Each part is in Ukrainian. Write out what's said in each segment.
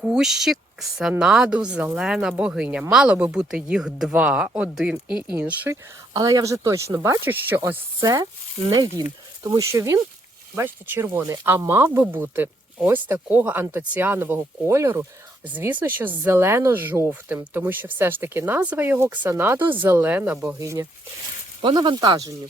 кущик Ксанаду зелена богиня. Мало би бути їх два, один і інший. Але я вже точно бачу, що ось це не він. Тому що він, бачите, червоний, а мав би бути ось такого антоціанового кольору. Звісно, що з зелено-жовтим, тому що все ж таки назва його Ксанадо зелена богиня. По навантаженню.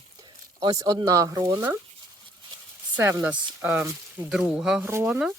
Ось одна грона. Це в нас е, друга грона.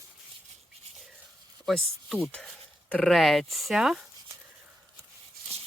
Ось тут третя.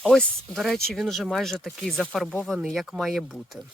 Ось, до речі, він вже майже такий зафарбований, як має бути.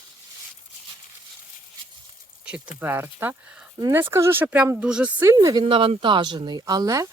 Четверта. Не скажу, що прям дуже сильно він навантажений, але, е,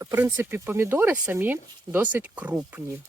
в принципі, помідори самі досить крупні.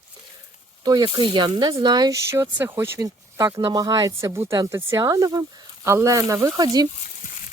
Той, який я не знаю, що це, хоч він так намагається бути антоціановим, але на виході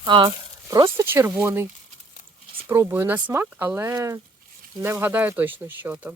а, просто червоний. Спробую на смак, але не вгадаю точно, що то.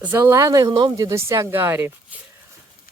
Зелений гном дідуся Гаррі.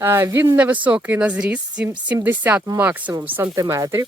Е, Він невисокий на зріст, 70 максимум сантиметрів.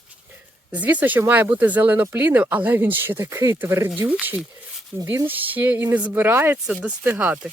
Звісно, що має бути зеленоплінним, але він ще такий твердючий, він ще і не збирається достигати.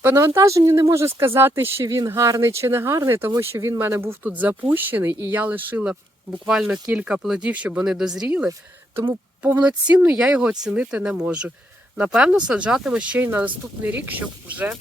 По навантаженню не можу сказати, що він гарний чи не гарний, тому що він в мене був тут запущений, і я лишила буквально кілька плодів, щоб вони дозріли. Тому повноцінно я його оцінити не можу. Напевно, саджатиму ще й на наступний рік, щоб вже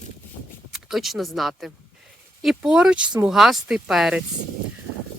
точно знати. І поруч смугастий перець.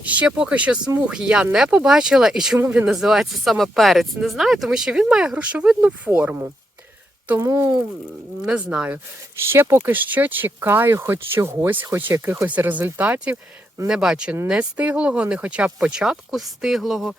Ще поки що смуг я не побачила, і чому він називається саме перець, не знаю, тому що він має грушовидну форму. Тому не знаю. Ще поки що чекаю хоч чогось, хоч якихось результатів. Не бачу не стиглого, не хоча б початку стиглого.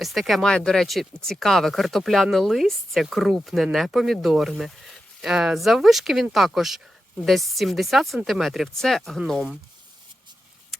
Ось таке має, до речі, цікаве картопляне листя, крупне, не помідорне. Е, Заввишки він також десь 70 см. Це гном.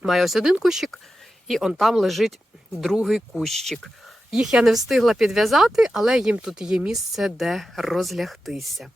Має ось один кущик, і он там лежить другий кущик. Їх я не встигла підв'язати, але їм тут є місце, де розлягтися.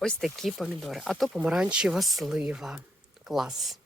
Ось такі помідори. А то помаранчева слива. Клас.